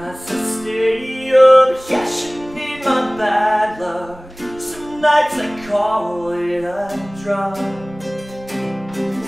That's I stay up, cashing in my bad luck. Some nights I call it a drop.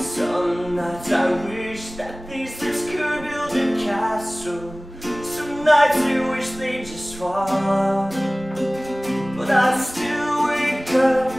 Some nights I wish that these things could build a castle. Some nights I wish they just fall. But I still wake up,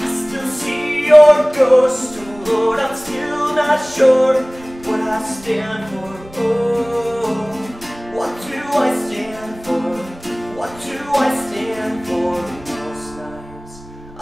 I still see your ghost. Oh Lord, I'm still not sure what I stand for. Oh.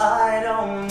I don't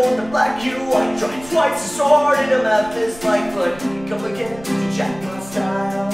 old the black you white tried twice as hard in a map this like but come again to jack my style.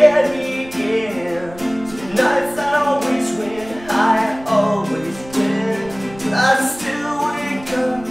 You'd me again. Some nights I always win, I always win. But I still wake up,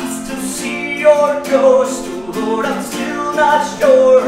I still see your ghost. Oh Lord, I'm still not sure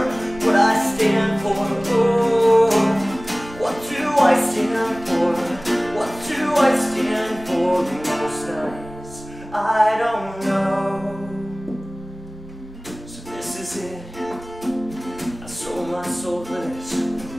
what I stand for. My soul this.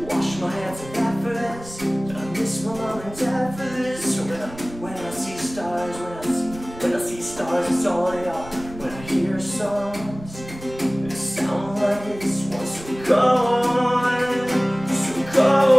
Wash my hands of that this. I miss my mom and dad for this. When I, when I see stars, when I see when I see stars, it's all they are. When I hear songs, they sound like this one. So on, so on,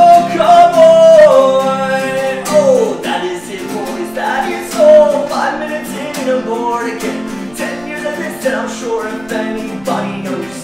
oh come on. Oh, that is it, boys. That is all. Five minutes in and I'm bored again. Ten years of this, and I'm sure if anybody understands.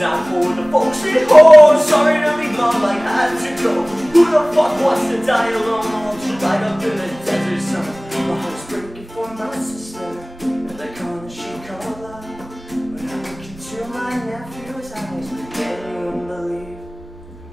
Not for the folks at home. Sorry to leave mom, I had to go. Who the fuck wants to die alone? I'll just ride up in the desert sun. My heart's breaking for my sister, and the corner she called love. But I look into my nephew's eyes, can you believe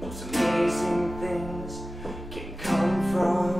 most amazing things can come from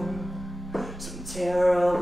some terrible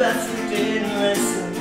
best we didn't listen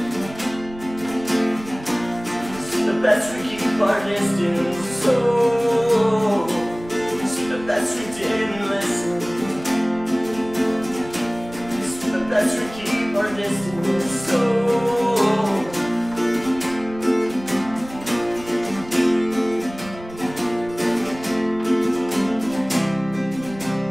the best we keep our distance. So